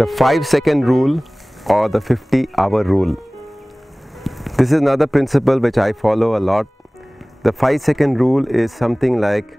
the 5 second rule or the 50 hour rule. This is another principle which I follow a lot. The 5 second rule is something like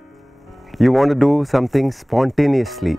you want to do something spontaneously.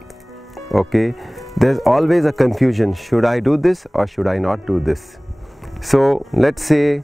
Okay, there's always a confusion should I do this or should I not do this. So let's say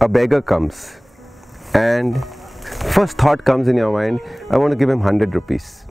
a beggar comes and first thought comes in your mind I want to give him 100 rupees.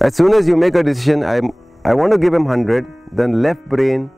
As soon as you make a decision I'm I want to give him 100, then left brain,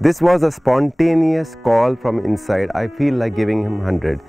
this was a spontaneous call from inside. I feel like giving him 100.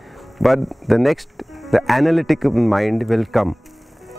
But the next, the analytical mind will come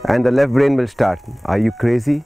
and the left brain will start. Are you crazy?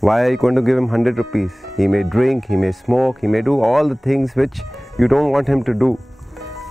Why are you going to give him 100 rupees? He may drink, he may smoke, he may do all the things which you don't want him to do.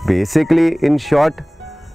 Basically, in short,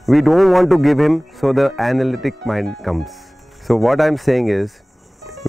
we don't want to give him, so the analytic mind comes. So, what I'm saying is,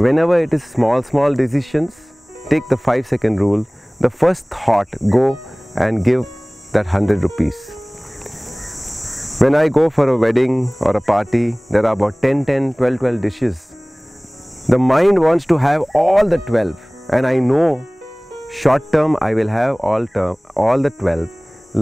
whenever it is small small decisions take the 5 second rule. The first thought go and give that 100 rupees. When i go for a wedding or a party there are about 10 10 12 12 dishes. The mind wants to have all the 12 and i know short term i will have all term all the 12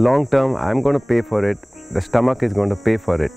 long term i'm going to pay for it. The stomach is going to pay for it.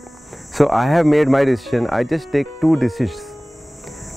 So i have made my decision. I just take two dishes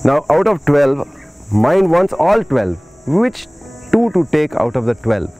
now out of 12, mind wants all 12. Which 2 to take out of the 12?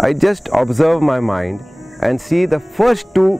I just observe my mind and see the first two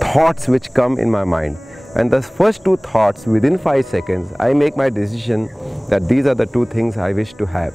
thoughts which come in my mind. And the first two thoughts within 5 seconds, I make my decision that these are the two things I wish to have.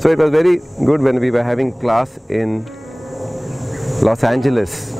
So it was very good when we were having class in Los Angeles.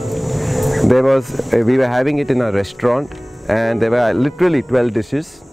There was, we were having it in a restaurant and there were literally 12 dishes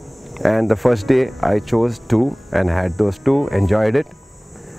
and the first day I chose two and had those two, enjoyed it.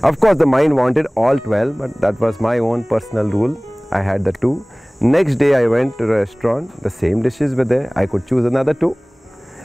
Of course the mind wanted all 12 but that was my own personal rule. I had the two. Next day I went to the restaurant, the same dishes were there, I could choose another two.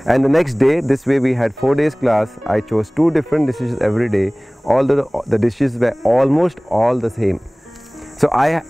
And the next day, this way we had four days class, I chose two different dishes every day. The, the dishes were almost all the same. So I,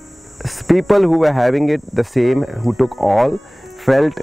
people who were having it the same, who took all, felt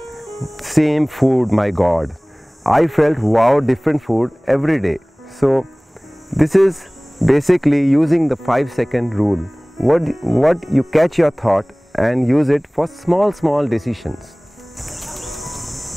same food, my God. I felt wow different food every day. So this is basically using the 5 second rule. What, what you catch your thought and use it for small small decisions.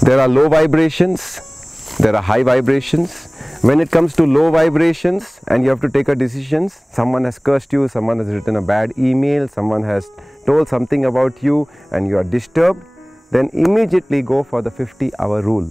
There are low vibrations, there are high vibrations. When it comes to low vibrations and you have to take a decision, someone has cursed you, someone has written a bad email, someone has told something about you and you are disturbed, then immediately go for the 50 hour rule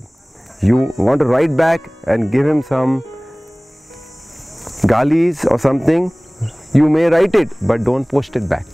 you want to write back and give him some galis or something, you may write it, but don't post it back.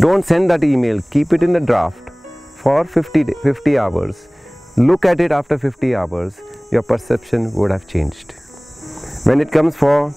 Don't send that email, keep it in the draft for 50, 50 hours. Look at it after 50 hours, your perception would have changed. When it comes for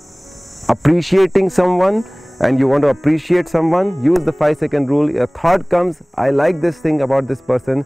appreciating someone and you want to appreciate someone, use the 5 second rule. A thought comes, I like this thing about this person,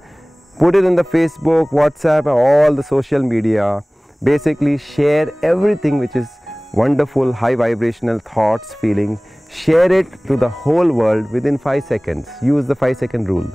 put it in the Facebook, WhatsApp, all the social media. Basically share everything which is wonderful, high vibrational thoughts, feelings. Share it to the whole world within 5 seconds. Use the 5 second rule.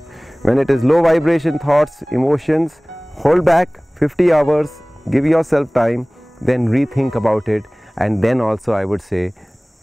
When it is low vibration thoughts, emotions, hold back 50 hours, give yourself time, then rethink about it and then also I would say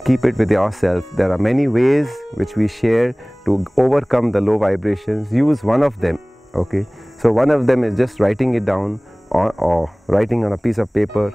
keep it with yourself. There are many ways which we share to overcome the low vibrations. Use one of them. Okay. So one of them is just writing it down or, or writing on a piece of paper,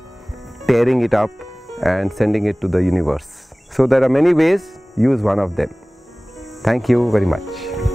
tearing it up and sending it to the universe. So there are many ways, use one of them. Thank you very much.